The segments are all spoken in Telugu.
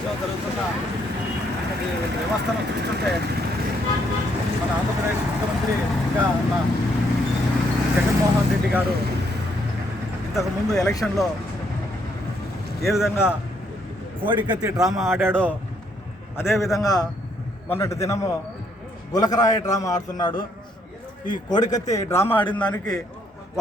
ఆంధ్రప్రదేశ్లో జరుగుతున్న వ్యవస్థను చూస్తుంటే మన ఆంధ్రప్రదేశ్ ముఖ్యమంత్రిగా ఉన్న జగన్మోహన్ రెడ్డి గారు ఇంతకుముందు ఎలక్షన్లో ఏ విధంగా కోడికత్తి డ్రామా ఆడాడో అదేవిధంగా మొన్నటి దినము గులకరాయ డ్రామా ఆడుతున్నాడు. ఈ కోడికత్తి డ్రామా ఆడిన దానికి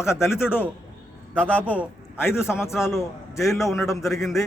ఒక దళితుడు దాదాపు ఐదు సంవత్సరాలు జైల్లో ఉండడం జరిగింది.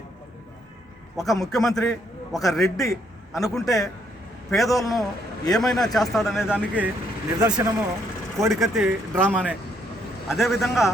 ఒక ముఖ్యమంత్రి ఒక రెడ్డి అనుకుంటే పేదోళ్ళను ఏమైనా చేస్తాడనే దానికి నిదర్శనము కోడికత్తి డ్రామానే. అదేవిధంగా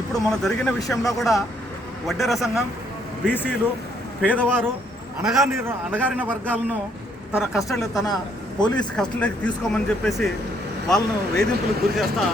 ఇప్పుడు మన జరిగిన విషయంలో కూడా వడ్డెర సంఘం బీసీలు పేదవారు అణగారి అణగారిన వర్గాలను తన కస్టడీ తన పోలీస్ కస్టడీకి తీసుకోమని చెప్పేసి వాళ్ళను వేధింపులకు గురి చేస్తా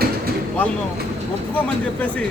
వాళ్ళను ఒప్పుకోమని చెప్పేసి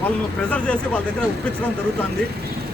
వాళ్ళను ప్రెజర్ చేసి వాళ్ళ దగ్గర ఒప్పించడం జరుగుతుంది.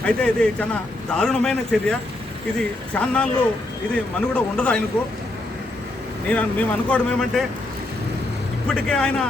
అయితే ఇది చాలా దారుణమైన చర్య. ఇది చాన్నాళ్ళు ఇది మనుగడ ఉండదు ఆయనకు. నేను మేము అనుకోవడం ఏమంటే ఇప్పటికే ఆయన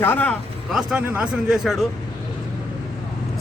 చాలా రాష్ట్రాన్ని నాశనం చేశాడు.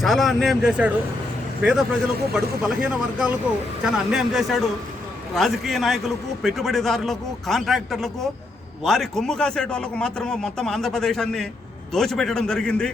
చాలా అన్యాయం చేశాడు. పేద ప్రజలకు బడుగు బలహీన వర్గాలకు చాలా అన్యాయం చేశాడు. రాజకీయ నాయకులకు పెట్టుబడిదారులకు కాంట్రాక్టర్లకు వారి కొమ్ము కాసేట వాళ్ళకు మాత్రమే మొత్తం ఆంధ్రప్రదేశాన్ని దోచిపెట్టడం జరిగింది.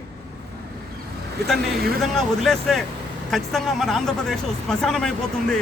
ఇతన్ని ఈ విధంగా వదిలేస్తే ఖచ్చితంగా మన ఆంధ్రప్రదేశ్ శ్మశానమైపోతుంది.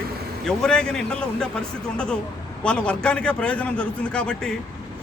కానీ ఇండల్లో ఉండే పరిస్థితి ఉండదు. వాళ్ళ వర్గానికే ప్రయోజనం జరుగుతుంది కాబట్టి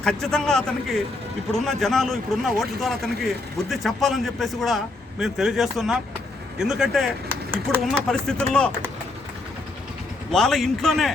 ఖచ్చితంగా అతనికి ఇప్పుడున్న జనాలు ఇప్పుడున్న ఓట్ల ద్వారా అతనికి బుద్ధి చెప్పాలని చెప్పేసి కూడా మేము తెలియజేస్తున్నాం. ఎందుకంటే ఇప్పుడు ఉన్న పరిస్థితుల్లో వాళ్ళ ఇంట్లోనే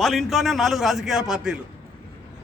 వాళ్ళ ఇంట్లోనే నాలుగు రాజకీయ పార్టీలు.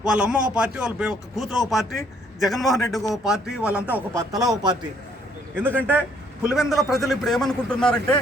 వాళ్ళ అమ్మ ఒక పార్టీ వాళ్ళ ఒక కూతురు ఒక పార్టీ జగన్మోహన్ రెడ్డి ఒక పార్టీ వాళ్ళంతా ఒక తలా ఒక పార్టీ. ఎందుకంటే పులివెందుల ప్రజలు ఇప్పుడు ఏమనుకుంటున్నారంటే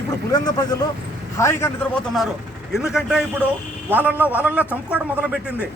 ఇప్పుడు పులివెందుల ప్రజలు హాయిగా నిద్రపోతున్నారు. ఎందుకంటే ఇప్పుడు వాళ్ళల్లో వాళ్ళల్లో చంపుకోవడం మొదలుపెట్టింది.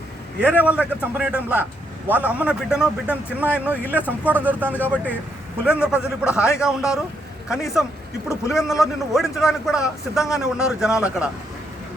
ఏరే వాళ్ళ దగ్గర చంపనేయడంలా వాళ్ళ అమ్మన బిడ్డనో బిడ్డను చిన్న ఆయనో ఇల్లే చంపుకోవడం జరుగుతుంది కాబట్టి పులివెందుల ప్రజలు ఇప్పుడు హాయిగా ఉన్నారు. కనీసం ఇప్పుడు పులివెందులో నిన్ను ఓడించడానికి కూడా సిద్ధంగానే ఉన్నారు జనాలు అక్కడ.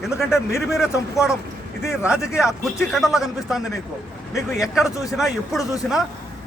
ఎందుకంటే మీరు మీరే చంపుకోవడం ఇది రాజకీయ కుర్చీ కండలా కనిపిస్తుంది నీకు. నీకు ఎక్కడ చూసినా ఎప్పుడు చూసినా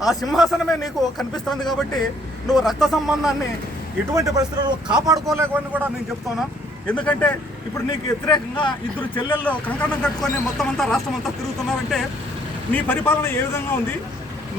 ఆ సింహాసనమే నీకు కనిపిస్తుంది కాబట్టి నువ్వు రక్త సంబంధాన్ని ఎటువంటి పరిస్థితుల్లో కాపాడుకోలేకపోని కూడా నేను చెప్తున్నా. ఎందుకంటే ఇప్పుడు నీకు వ్యతిరేకంగా ఇద్దరు చెల్లెళ్ళు కంకణం కట్టుకొని మొత్తం అంతా రాష్ట్రం అంతా తిరుగుతున్నారంటే నీ పరిపాలన ఏ విధంగా ఉంది?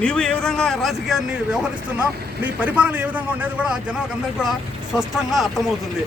నీవు ఏ విధంగా రాజకీయాన్ని వ్యవహరిస్తున్నావు నీ పరిపాలన ఏ విధంగా ఉండేది కూడా జనాలకు అందరికీ కూడా స్పష్టంగా అర్థమవుతుంది.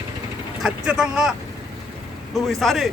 ఖచ్చితంగా నువ్వు ఈసారి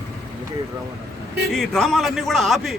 ఈ డ్రామాలన్నీ కూడా ఆపి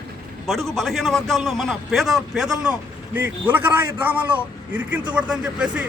బడుగు బలహీన వర్గాలను మన పేద పేదలను నీ గులకరాయి డ్రామాలో ఇరికించకూడదని చెప్పేసి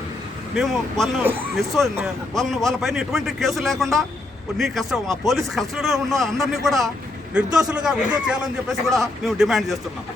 మేము వాళ్ళను నిస్సో వాళ్ళను వాళ్ళపైన ఎటువంటి కేసు లేకుండా నీ కష్టం ఆ పోలీసు కస్టడీలో ఉన్న అందరినీ కూడా నిర్దోషులుగా విడుదల చేయాలని చెప్పేసి కూడా మేము డిమాండ్ చేస్తున్నాం.